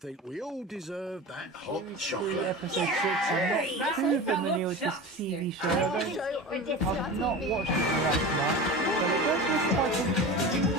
think we all deserve that hot Three chocolate. episode six. I've not seen the Millennial Just TV show. I've not watched it for that much, but it does look quite interesting.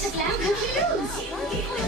The glam Kookyloos.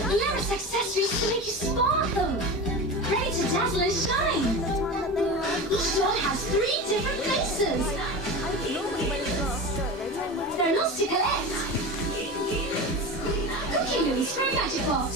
Glamorous accessories to make you sparkle. Ready to dazzle and shine. Each doll has three different faces. They're lost to collect. Kookyloos from Magic Box.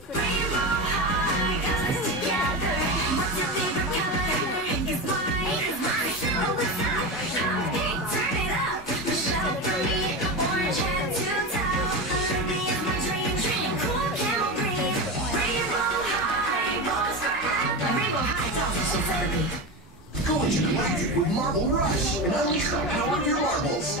Go into the market with Marble Rush and unleash the power of your marbles.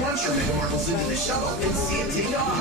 Launch your mega marbles into the shuttle and see it take off.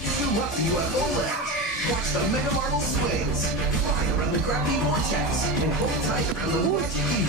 Zoom up the UFO lounge. Watch the mega marble swings. Fly around the crappy vortex and hold tight around the warp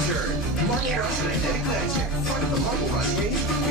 turn. Marble Rush and Kinetic Magic. Part of the Marble Rush range for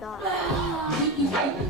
know.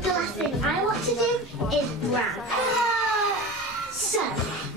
The last thing I want to do is brag. So, I am funny.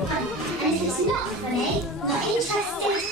And if it's not funny, not interested,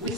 the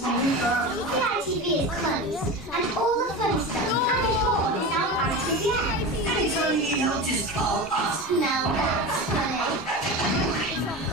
ITV is closed. And all the fun stuff and more is now on ITVX. Anytime you need help, just call us. Now that's funny.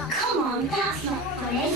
Come on, that's not funny.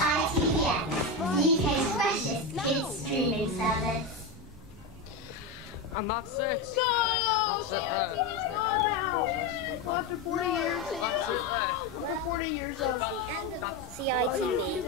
ITVX, the UK's freshest kids streaming service. And that's it. No! After 40 years, after 40 years of CITV.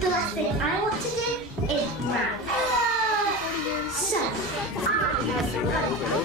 The last thing I want to do is brag. So. And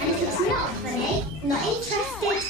if it's not funny, not interested,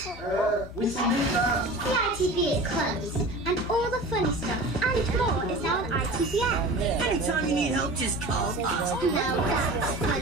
We salute that. CITV is closed. And all the funny stuff and more is now on ITVX. Anytime you need help, just call us. Now that's funny.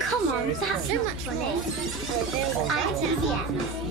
Come on, that's so much funny. ITVX,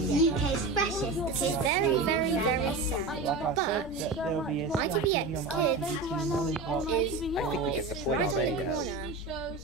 the UK's freshest kids very, very, very sad. But I said, that there'll be a ITVX Kids is I think we get the point right on already. the though. corner.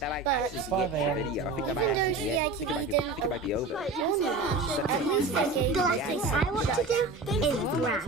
Might But- actually Five be a a.m. I think that Even might though actually be it. I think it might be, I might be over. at least they gave the last thing I want to do is brag.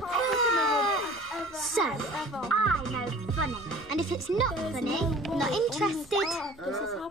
So, I know it's funny. And if it's not funny, not interested,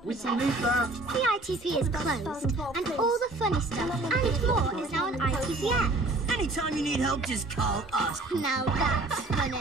We salute that. the ITV is closed. And all the funny stuff and more is now on ITVX. Anytime you need help, just call us. Now that's funny.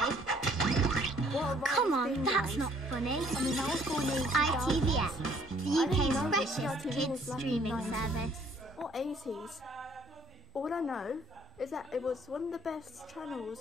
Come on, that's not funny. I mean, I was born in ITVX, the UK's freshest kids streaming in the 90s. service. or 80s. All I know is that it was one of the best channels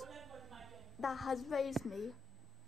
that has raised me,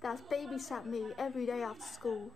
that's babysat me every day after school.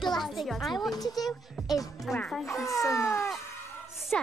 The last thing I want to do is And brag. thank you so much. So,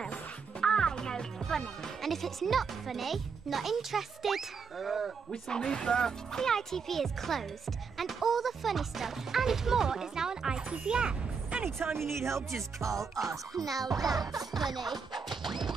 I know funny. And if it's not funny, not interested, uh, We salute that. CITV is closed. And all the funny stuff and more is now on ITVX. Anytime you need help, just call us. Now that's funny.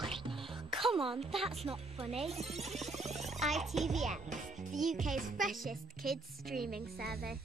Come on, that's not funny. ITVX, the UK's freshest kids streaming service.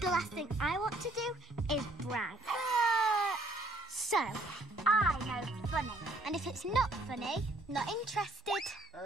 The last thing I want to do is brag. So, I know funny. And if it's not funny, not interested, Uh,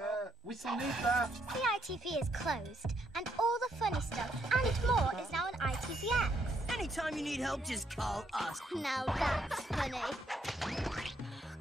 We salute that. the ITV is closed. And all the funny stuff and more is now on ITVX. Anytime you need help, just call us. Now that's funny.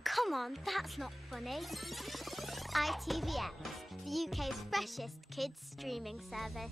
Come on, that's not funny. ITVX, the UK's freshest kids streaming service.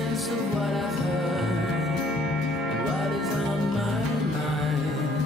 Of what I've heard, what is on my mind.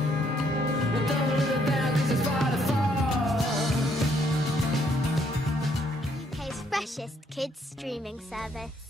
We'll double it down 'cause it's far to fall. UK's greatest kids streaming service.